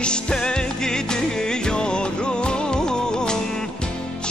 İşte gidiyorum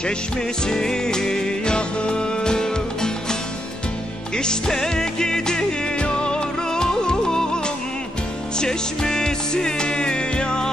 çeşmesi yahı. İşte gidiyorum çeşmesi yahım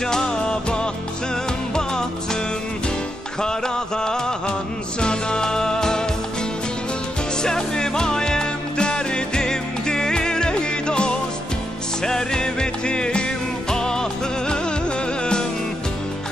Karardıkça bahtım bahtım Karalansa da Sermayem derdimdir ey dost Servetim ahım.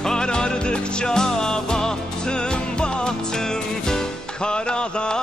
Karardıkça bahtım bahtım Karalansa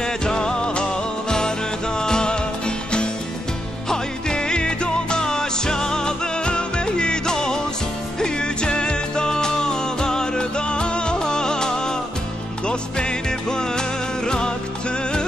yüce dağlarda. Haydi dolaşalım ey dost yüce dağlarda. Dost beni bıraktı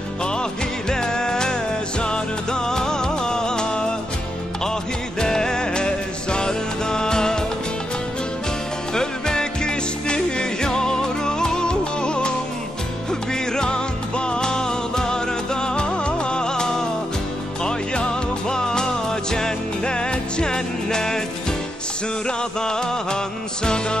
sıralansa da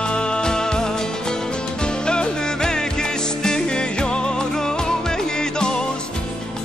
Ölmek istiyorum ey dost.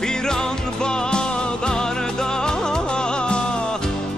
Bir an bağlarda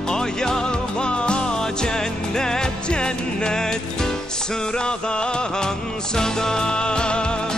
Ayağıma cennet cennet. Sıralansa da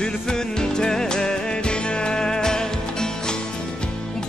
zülfün teline.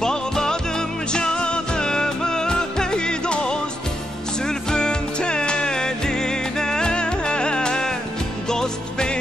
Bağladım canımı hey dost zülfün teline. Dost beni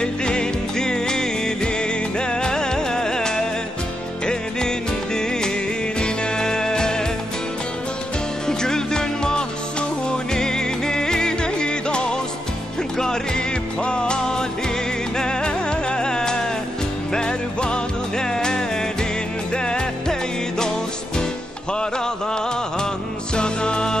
yalan sana.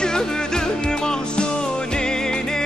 Güldün mahzunini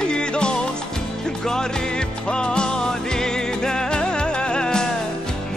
ey dost Garip haline.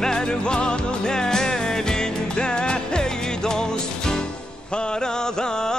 Mervan'ın elinde ey dost Paralar